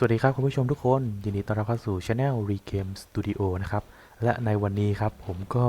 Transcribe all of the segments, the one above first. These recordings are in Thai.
สวัสดีครับคุณผู้ชมทุกคน ยินดีต้อนรับเข้าสู่ Channel Regame Studio นะครับ และในวันนี้ครับผมก็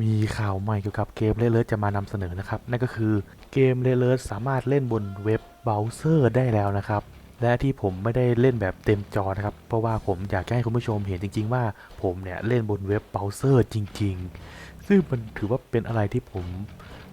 มีข่าวใหม่เกี่ยวกับเกมเลเลอร์จะมานำเสนอนะครับ นั่นก็คือเกมเลเลอร์สามารถเล่นบนเว็บเบราว์เซอร์ได้แล้วนะครับ และที่ผมไม่ได้เล่นแบบเต็มจอนะครับ เพราะว่าผมอยากให้คุณผู้ชมเห็นจริง ๆ ว่าผมเนี่ยเล่นบนเว็บเบราว์เซอร์จริง ๆ ซึ่งมันถือว่าเป็นอะไรที่ผม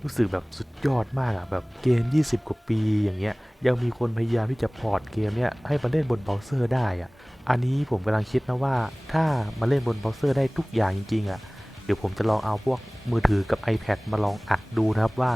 รู้สึกแบบสุดยอดมากอะแบบเกม 20 กว่าปีอย่างเงี้ยยังมีคนพยายามที่จะพอร์ตเกมเนี่ยให้มาเล่นบนเบราว์เซอร์ได้อะอันนี้ผมกำลังคิดนะว่าถ้ามาเล่นบนเบราว์เซอร์ได้ทุกอย่างจริงๆอะเดี๋ยวผมจะลองเอาพวกมือถือกับ iPad มาลองอัดดูนะครับว่า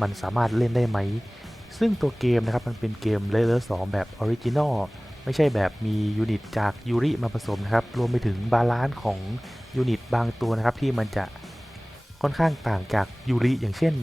มันสามารถเล่นได้ไหม ซึ่งตัวเกมนะครับมันเป็นเกมเลเ e อร์2แบบออริจินอลไม่ใช่แบบมียูนิตจากยูริมาผสมนะครับ รวมไปถึงบาลานซ์ของยูนิตบางตัวนะครับที่มันจะ ค่อนข้างต่างจากยูริอย่างเช่น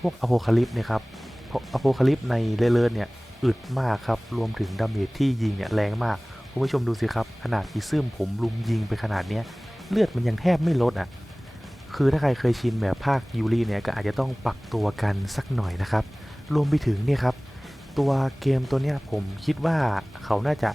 พวกอโพคาลิปนี่ยครับเพราะอโพคาลิปในเลเลอร์เนี่ยอึดมากครับ รวมถึงดาเมจที่ยิงเนี่ยแรงมากคุณผู้ชมดูสิครับ ขนาดอีซึมผมลุมยิงไปขนาดเนี้ยเลือดมันยังแทบไม่ลดอะคือถ้าใครเคยชินแบบภาคยูรีเนี่ยก็อาจจะต้องปรับตัวกันสักหน่อยนะครับ รวมไปถึงเนี่ยครับตัวเกมตัวเนี้ยผมคิดว่าเขาน่าจะ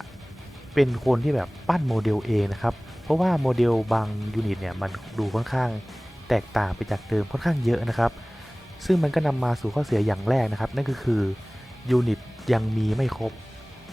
เป็นคนที่แบบปั้นโมเดลเองนะครับ เพราะว่าโมเดลบางยูนิตเนี่ยมันดูค่อนข้าง แตกต่างไปจากเดิมค่อนข้างเยอะนะครับ ซึ่งมันก็นำมาสู่ข้อเสียอย่างแรกนะครับ นั่นก็คือยูนิตยังมีไม่ครบ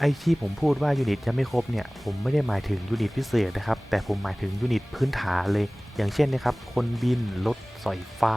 ไอที่ผมพูดว่ายูนิตจะไม่ครบเนี่ยผมไม่ได้หมายถึงยูนิตพิเศษนะครับ แต่ผมหมายถึงยูนิตพื้นฐานเลย อย่างเช่นนะครับ คนบินรถสอยฟ้า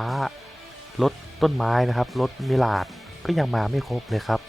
รถต้นไม้นะครับรถมิลาดก็ยังมาไม่ครบเลยครับ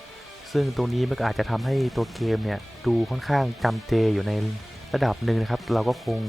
ซึ่งตรงนี้มันก็อาจจะทำให้ตัวเกมเนี่ยดูค่อนข้างจำเจอยู่ในระดับหนึ่งนะครับ เราก็คง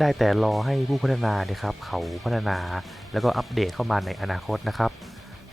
ได้แต่รอให้ผู้พัฒนาเนี่ยครับเขาพัฒนาแล้วก็อัปเดตเข้ามาในอนาคตนะครับ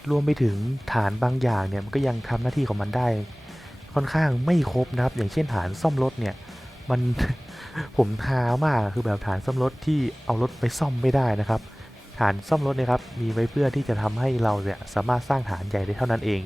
รวมไปถึงฐานบางอย่างเนี่ยมันก็ยังทำหน้าที่ของมันได้ ค่อนข้างไม่ครบนะครับ อย่างเช่นฐานซ่อมรถเนี่ยมันผมท้ามากคือแบบฐานซ่อมรถที่เอารถไปซ่อมไม่ได้นะครับ ฐานซ่อมรถเนะครับมีไว้เพื่อที่จะทำให้เราเนี่ยสามารถสร้างฐานใหญ่ได้เท่านั้นเอง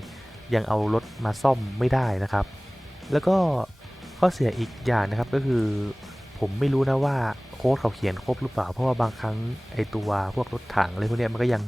ยังเอารถมาซ่อมไม่ได้นะครับ แล้วก็ข้อเสียอีกอย่างนะครับก็คือ ผมไม่รู้นะว่า ค้ดเขาเขียนครบหรือเปล่า เพราะว่าบางครั้งไอตัวพวกรถถังอะไรพวกนี้มันก็ยัง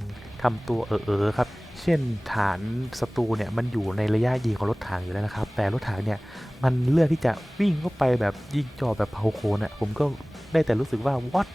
ทำตัวเออเออๆครับ เช่นฐานศัตรูเนี่ยมันอยู่ในระยะยิงของรถถังอยู่แล้วนะครับ แต่รถถังเนี่ยมันเลือกที่จะวิ่งเข้าไปแบบยิงจ่อแบบเผาโคนอะผมก็ได้แต่รู้สึกว่า what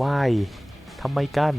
why ทำไมกัน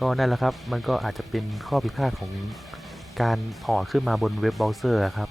ก็นั่นแหละครับ มันก็อาจจะเป็นข้อผิดพลาดของการพอร์ตขึ้นมาบนเว็บเบราว์เซอร์ครับ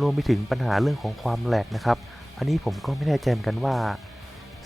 รวมไปถึงปัญหาเรื่องของความแหลกนะครับ อันนี้ผมก็ไม่แน่ใจเหมือนกันว่า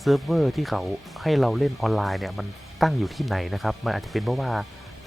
ซิร์ฟเวอร์ที่เขาให้เราเล่นออนไลน์เนี่ยมันตั้งอยู่ที่ไหนนะครับ มันอาจจะเป็นเพราะว่า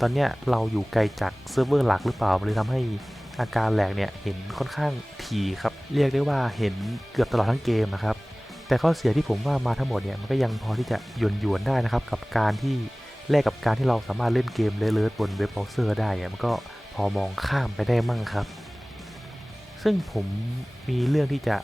ตอนเนี้ยเราอยู่ไกลจากเซิร์ฟเวอร์หลักหรือเปล่า มันเลยทำให้อาการแหลกเนี่ยเห็นค่อนข้างถี่ครับ เรียกได้ว่าเห็นเกือบตลอดทั้งเกมนะครับ แต่ข้อเสียที่ผมว่ามาทั้งหมดเนี่ยมันก็ยังพอที่จะหยวนหยวนได้นะครับ กับการที่แลกกับการที่เราสามารถเล่นเกมเลเลอร์บนเว็บเบราว์เซอร์ได้เนี่ยมันก็พอมองข้ามไปได้มั่งครับ ซึ่งผมมีเรื่องที่จะ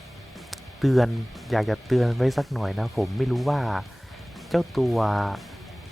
ตือนอยากจะเตือนไว้สักหน่อยนะผมไม่รู้ว่าเจ้าตัว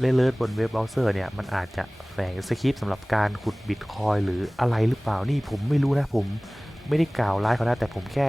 เลเลอร์บนเว็บเบราว์เซอร์เนี่ยมันอาจจะแฝงสคริปต์สำหรับการขุดบิตคอยหรืออะไรหรือเปล่านี่ผมไม่รู้นะผมไม่ได้กล่าวร้ายเขานะแต่ผมแค่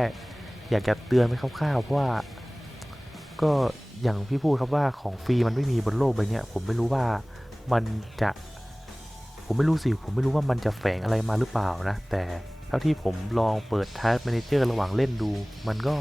อยากจะเตือนไว้คร่าวๆเพราะว่า ก็อย่างพี่พูดครับว่าของฟรีมันไม่มีบนโลกใบนี้ผมไม่รู้ว่ามันจะผมไม่รู้สิผมไม่รู้ว่ามันจะแฝงอะไรมาหรือเปล่านะ แต่เท่าที่ผมลองเปิด Task Manager ระหว่างเล่นดู มันก็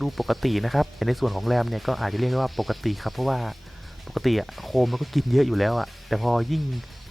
ดูปกตินะครับแต่ในส่วนของแรมเนี่ยก็อาจจะเรียกได้ว่าปกติครับเพราะว่าปกติอะโคมมันก็กินเยอะอยู่แล้วอะแต่พอยิ่ง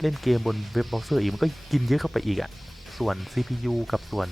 เล่นเกมบนเว็บเบราว์เซอร์อีกมันก็กินเยอะเข้าไปอีกอะส่วน CPU กับส่วน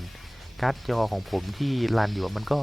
การ์ดจอของผมที่รันอยู่มันก็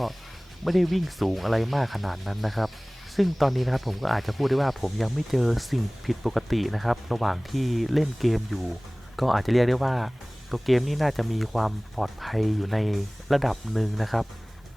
ไม่ได้วิ่งสูงอะไรมากขนาดนั้นนะครับ ซึ่งตอนนี้นะครับผมก็อาจจะพูดได้ว่าผมยังไม่เจอสิ่งผิดปกตินะครับ ระหว่างที่เล่นเกมอยู่ ก็อาจจะเรียกได้ว่าตัวเกมนี่น่าจะมีความปลอดภัยอยู่ในระดับหนึ่งนะครับ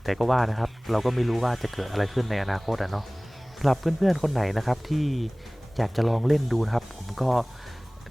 แต่ก็ว่านะครับเราก็ไม่รู้ว่าจะเกิดอะไรขึ้นในอนาคตอะเนาะสำหรับเพื่อนๆคนไหนนะครับที่อยากจะลองเล่นดูนะครับ ผมก็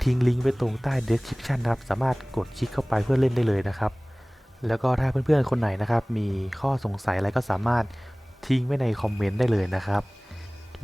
ทิ้งลิงก์ไว้ตรงใต้ description นะครับ สามารถกดคลิกเข้าไปเพื่อเล่นได้เลยนะครับ แล้วก็ถ้าเพื่อนๆคนไหนนะครับ มีข้อสงสัยอะไรก็สามารถทิ้งไว้ในคอมเมนต์ได้เลยนะครับ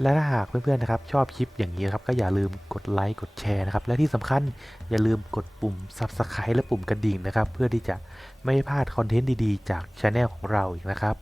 และถ้าหากเพื่อนๆนะครับชอบคลิปอย่างนี้ครับก็อย่าลืมกดไลค์กดแชร์นะครับและที่สำคัญอย่าลืมกดปุ่ม Subscribe และปุ่มกระดิ่งนะครับ เพื่อที่จะไม่พลาดคอนเทนต์ดีๆ จากช anel ของเราอีกนะครับ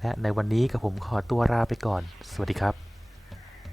และในวันนี้กับผมขอตัวลาไปก่อน สวัสดีครับ